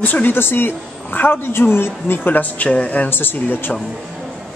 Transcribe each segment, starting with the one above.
Mr. Dito, si how did you meet Nicolas Che and Cecilia Chong?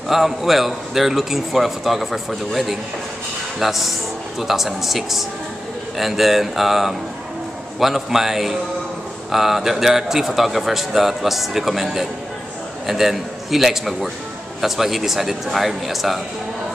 Um, well, they're looking for a photographer for the wedding last 2006. And then um, one of my, uh, there, there are three photographers that was recommended. And then he likes my work. That's why he decided to hire me as a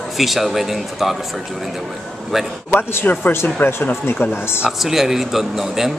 official wedding photographer during the wedding. What is your first impression of Nicolas? Actually, I really don't know them.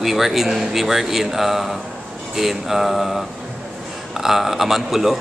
We were in we were in uh, in uh, uh, Amanpulo.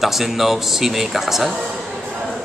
Doesn't know sino yung kakasal.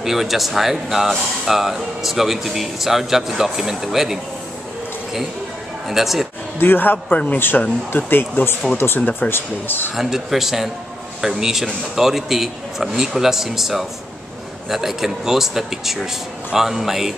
We were just hired na uh, it's going to be it's our job to document the wedding. Okay? And that's it. Do you have permission to take those photos in the first place? 100% permission and authority from Nicholas himself that I can post the pictures on my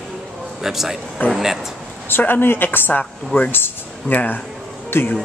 website or net. Sir, ano yung exact words niya to you?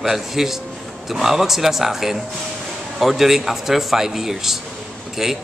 Well, here's, tumawag sila sa akin, ordering after 5 years. Okay?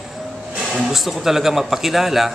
Kung gusto ko talaga magpakilala,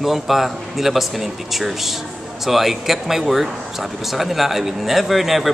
noon pa nilabas ko na yung pictures. So I kept my word. Sabi ko sa kanila, I will never, never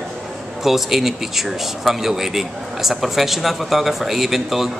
post any pictures from your wedding. As a professional photographer, I even told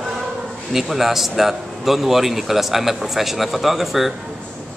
Nicholas that, don't worry Nicholas, I'm a professional photographer.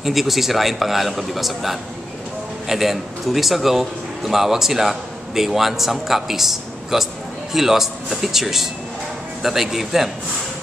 Hindi ko sisirain pangalan ko because of that. And then, two weeks ago, tumawag sila, they want some copies because he lost the pictures that I gave them.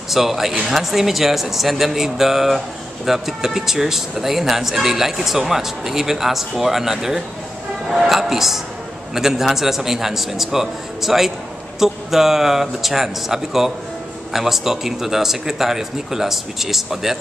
So I enhanced the images and send them the, the, the pictures that I enhanced and they like it so much. They even ask for another copies. Nagandahan sila sa enhancements ko. So I took the, the chance. Sabi ko, I was talking to the secretary of Nicholas, which is Odette.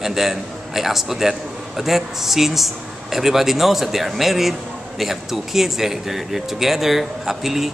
And then I asked Odette, Odette, since everybody knows that they are married, they have two kids, they're, they're, they're together happily.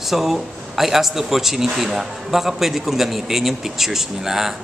So, I asked the opportunity na baka pwede kong gamitin yung pictures nila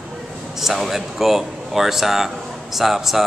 sa web ko or sa sa sa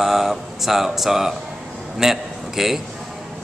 sa, sa net, okay?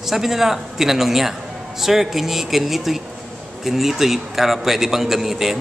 Sabi nila, tinanong niya, Sir, can you, can Lito, can Lito, kara pwede bang gamitin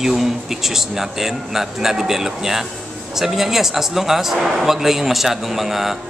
yung pictures natin na tinadevelop niya? Sabi niya, yes, as long as wag lang yung masyadong mga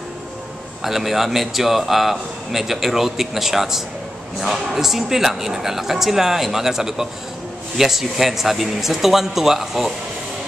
alam mo yun, medyo, uh, medyo erotic na shots. You know? Simple lang, yung naglalakad sila, yung mga ganun. Sabi ko, yes, you can, sabi niya. So, tuwan-tuwa ako.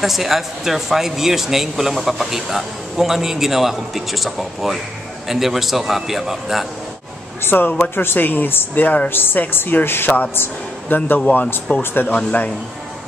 Kasi after five years, ngayon ko lang mapapakita kung ano yung ginawa kong picture sa couple. And they were so happy about that. So what you're saying is they are sexier shots than the ones posted online.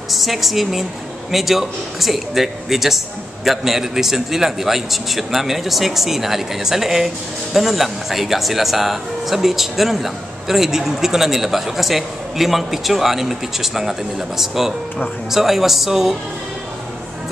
Sexy, I mean, medyo, kasi they just got married recently lang, di ba? Yung shoot namin, medyo sexy, nahalikan niya sa leeg, ganun lang, nakahiga sila sa sa beach, ganun lang. Pero hindi, hindi ko na nilabas yun kasi limang picture, anim na pictures lang natin nilabas ko. Okay. So I was so,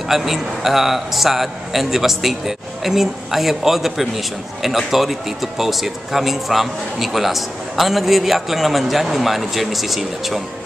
I mean, uh, sad and devastated. I mean, I have all the permission and authority to post it coming from Nicolas. Ang nagre-react lang naman dyan yung manager ni Cecilia Chong.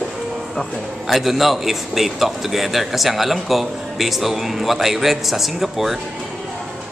Okay. I don't know if they talk together. Kasi ang alam ko, based on what I read sa Singapore,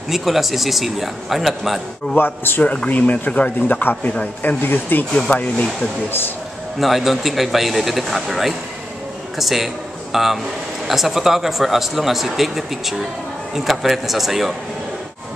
Nicholas and Cecilia are not mad. What is your agreement regarding the copyright? And do you think you violated this? No, I don't think I violated the copyright. Kasi, um, as a photographer, as long as you take the picture, yung copyright nasa sayo.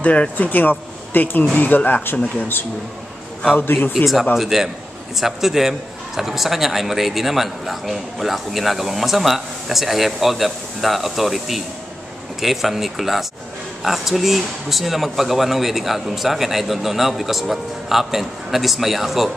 They're thinking of taking legal action against you. How do you It- feel it's up about to them. It's up to them. Sabi ko sa kanya, I'm ready naman. Wala akong, wala akong ginagawang masama kasi I have all the, the authority. Okay, from Nicolas. Actually, gusto nila magpagawa ng wedding album sa akin. I don't know now because what happened. Nadismaya ako.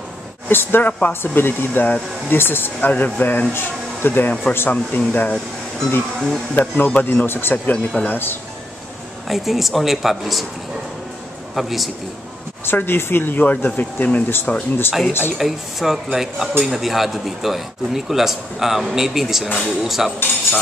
Is there a possibility that this is a revenge to them for something that hindi, that nobody knows except you and Nicolas? I think it's only publicity. Publicity. Sir, do you feel you are the victim in this story, in this I, case? I, I felt like ako yung nadihado dito eh. To Nicholas, um, maybe hindi sila nag-uusap sa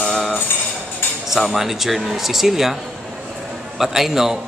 sa manager ni Cecilia. But I know,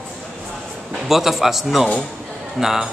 both of us know na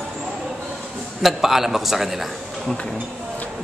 nagpaalam ako sa kanila. Okay.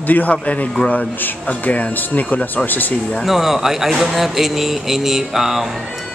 Do you have any grudge against Nicolas or Cecilia? No, no, I, I don't have any any um,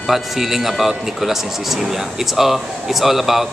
bad feeling about Nicholas and Cecilia. It's all it's all about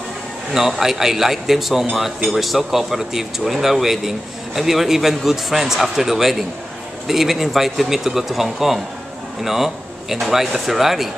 know, I, I like them so much. They were so cooperative during their wedding and we were even good friends after the wedding. They even invited me to go to Hong Kong, you know, and ride the Ferrari.